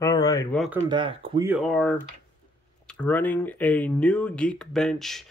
All right, welcome back. We are running a new Geekbench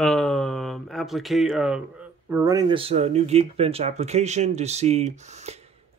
um, application. Uh, we're running this uh, new Geekbench application to see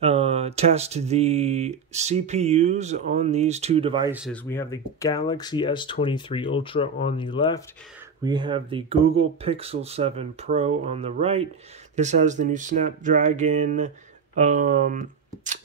uh, test the CPUs on these two devices. We have the Galaxy S23 Ultra on the left. We have the Google Pixel 7 Pro on the right. This has the new Snapdragon um,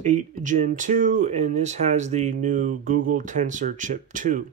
8 Gen 2, and this has the new Google Tensor Chip 2.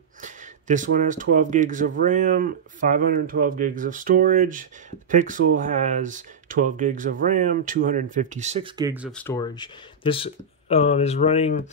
This one has 12 gigs of RAM, 512 gigs of storage. The Pixel has 12 gigs of RAM, 256 gigs of storage. This uh, is running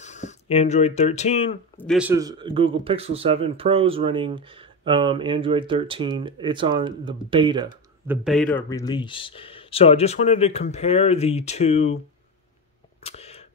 Android 13. This is Google Pixel 7 Pro's running um, Android 13. It's on the beta, the beta release. So I just wanted to compare the two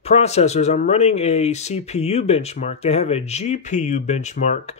processors. I'm running a CPU benchmark. They have a GPU benchmark,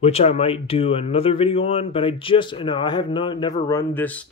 which I might do another video on, but I just, no, I have not, never run this.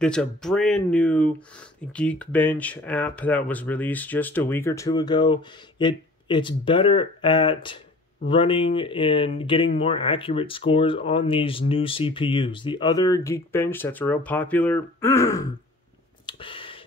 It's a brand new Geekbench app that was released just a week or two ago. It It's better at running and getting more accurate scores on these new CPUs. The other Geekbench that's real popular,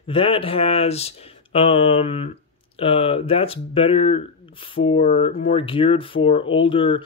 that has um, uh, that's better for more geared for older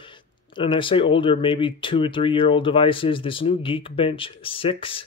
and I say older, maybe two or three year old devices. This new Geekbench 6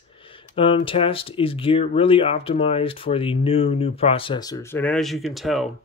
um, test is gear really optimized for the new new processors. And as you can tell,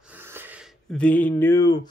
the new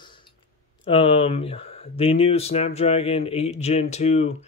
um, the new Snapdragon 8 Gen 2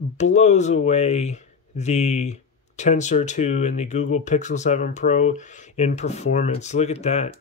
blows away the Tensor 2 and the Google Pixel 7 Pro in performance. Look at that.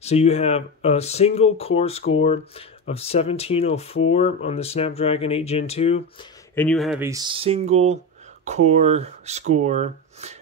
So you have a single core score of 1704 on the Snapdragon 8 Gen 2, and you have a single core score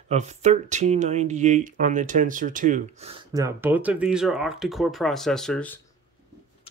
of 1398 on the Tensor 2. Now, both of these are octa-core processors.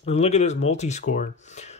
And look at this multi-score.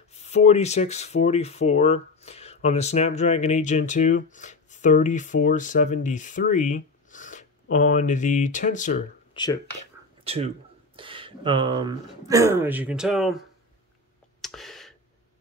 4644 on the Snapdragon 8 Gen 2, 3473 on the Tensor chip 2. Um, as you can tell,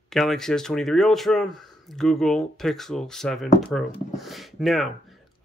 Galaxy S23 Ultra, Google Pixel 7 Pro. Now,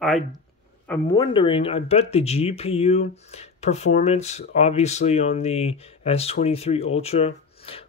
I I'm wondering, I bet the GPU performance obviously on the S23 Ultra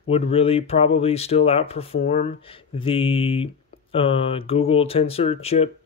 would really probably still outperform the uh, Google Tensor chip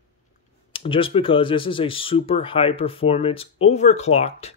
just because this is a super high performance overclocked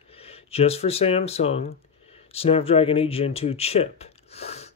just for Samsung Snapdragon 8 Gen 2 chip.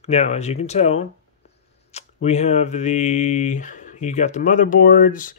Now, as you can tell, we have the you got the motherboards,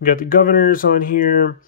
you got the governors on here,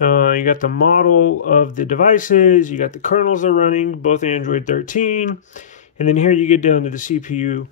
uh, you got the model of the devices, you got the kernels they're running, both Android 13, and then here you get down to the CPU.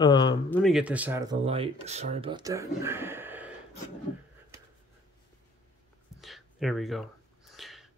Um, let me get this out of the light. Sorry about that. There we go.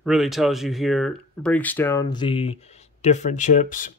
Really tells you here, breaks down the different chips.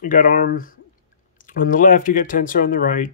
You got ARM on the left, you got Tensor on the right,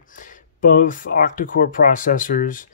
both octa-core processors.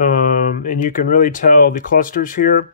Um, and you can really tell the clusters here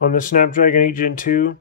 on the Snapdragon 8 Gen 2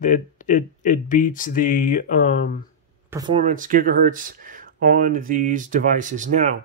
that it, it beats the um, performance gigahertz on these devices. Now,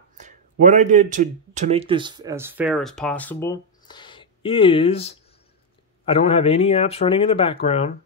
what I did to, to make this as fair as possible is I don't have any apps running in the background.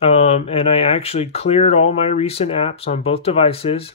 Um, and I actually cleared all my recent apps on both devices.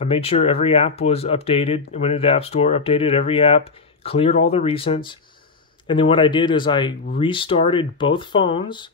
I made sure every app was updated. I went to the App Store, updated every app, cleared all the recents. And then what I did is I restarted both phones.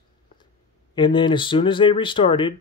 And then as soon as they restarted,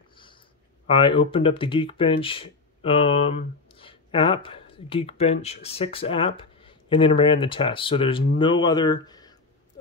I opened up the Geekbench um, app, Geekbench 6 app, and then ran the test. So there's no other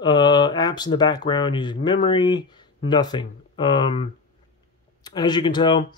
uh, apps in the background using memory, nothing. Um, as you can tell,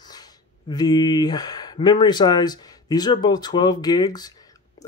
the memory size, these are both 12 gigs,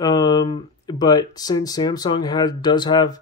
um, but since Samsung has does have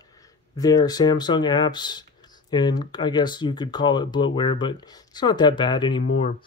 their Samsung apps, and I guess you could call it bloatware, but it's not that bad anymore.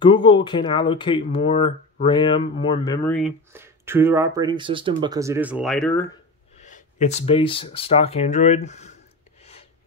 Google can allocate more RAM, more memory to their operating system because it is lighter its base stock Android.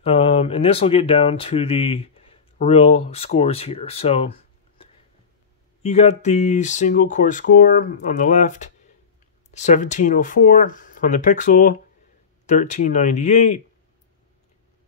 Um, and this will get down to the real scores here. So You got the single core score on the left, 1704 on the Pixel, 1398.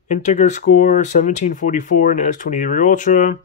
Integer score 1744 in S23 Ultra,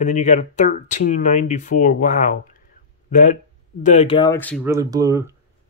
and then you got a 1394. Wow, that the Galaxy really blew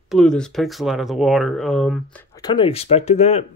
blew this Pixel out of the water. Um, I kind of expected that.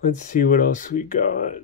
Let's see what else we got.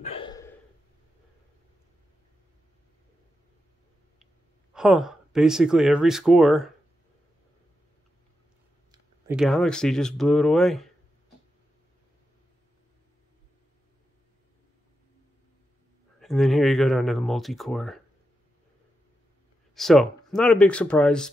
Huh, basically every score, the Galaxy just blew it away. And then here you go down to the multi-core. So, not a big surprise.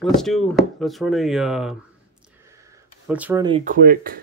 Let's do, let's run a, uh, let's run a quick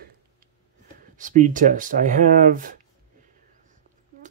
speed test. I have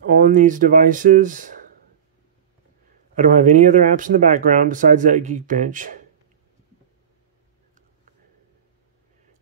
on these devices, I don't have any other apps in the background besides that Geekbench.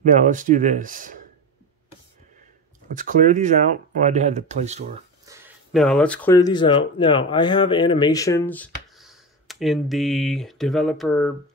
Now let's do this. Let's clear these out. Oh, I had the Play Store. Now let's clear these out. Now I have animations in the developer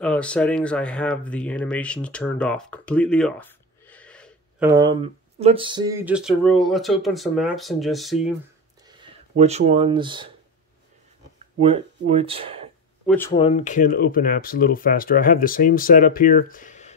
uh, settings. I have the animations turned off, completely off. Um, let's see, just a real, let's open some apps and just see which ones which, which, which one can open apps a little faster. I have the same setup here,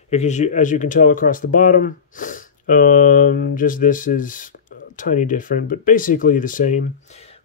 because you, as you can tell across the bottom, um, just this is tiny different, but basically the same.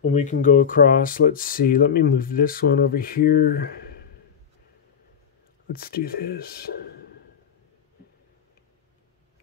When we can go across, let's see, let me move this one over here. Let's do this.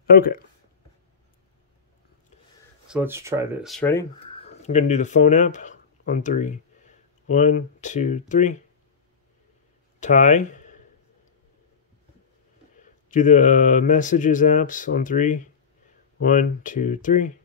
Okay. So let's try this. Ready? I'm going to do the phone app on three. One, two, three. Tie. Do the uh, messages apps on three. One, two, three.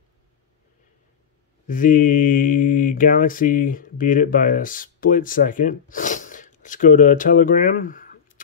The Galaxy beat it by a split second. Let's go to Telegram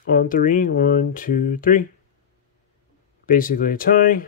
on three. One, two, three. Basically a tie.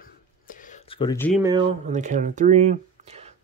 Let's go to Gmail on the count of three.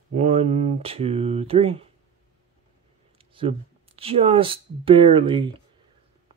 One, two, three. So just barely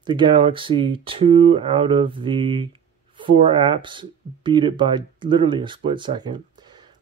the Galaxy 2 out of the four apps beat it by literally a split second.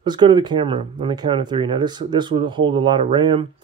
Let's go to the camera on the count of three. Now this this will hold a lot of RAM,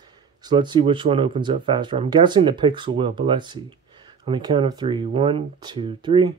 so let's see which one opens up faster. I'm guessing the Pixel will, but let's see. On the count of three. One, two, three.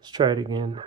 Let's try it again.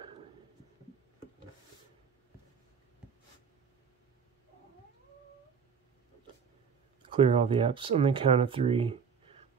clear all the apps on the count of three.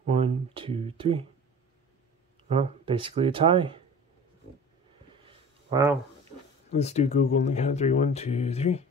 One, two, three. Well, basically a tie. Wow. Let's do Google on the count of three. One, two, three.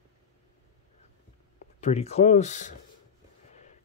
Pretty close.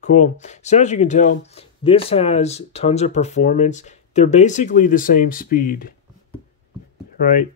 Cool. So as you can tell, this has tons of performance. They're basically the same speed, right?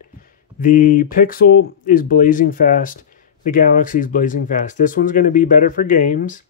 The Pixel is blazing fast. The Galaxy is blazing fast. This one's going to be better for games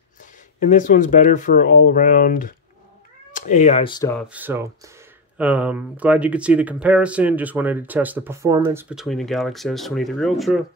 and this one's better for all around AI stuff. So um, glad you could see the comparison. Just wanted to test the performance between the Galaxy S23 Ultra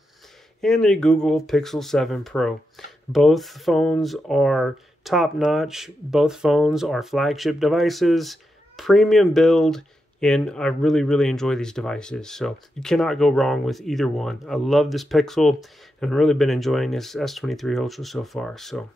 and the Google Pixel 7 Pro. Both phones are top notch. Both phones are flagship devices, premium build, and I really, really enjoy these devices. So you cannot go wrong with either one. I love this Pixel and really been enjoying this S23 Ultra so far. So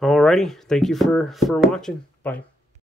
Alrighty, thank you for for watching. Bye.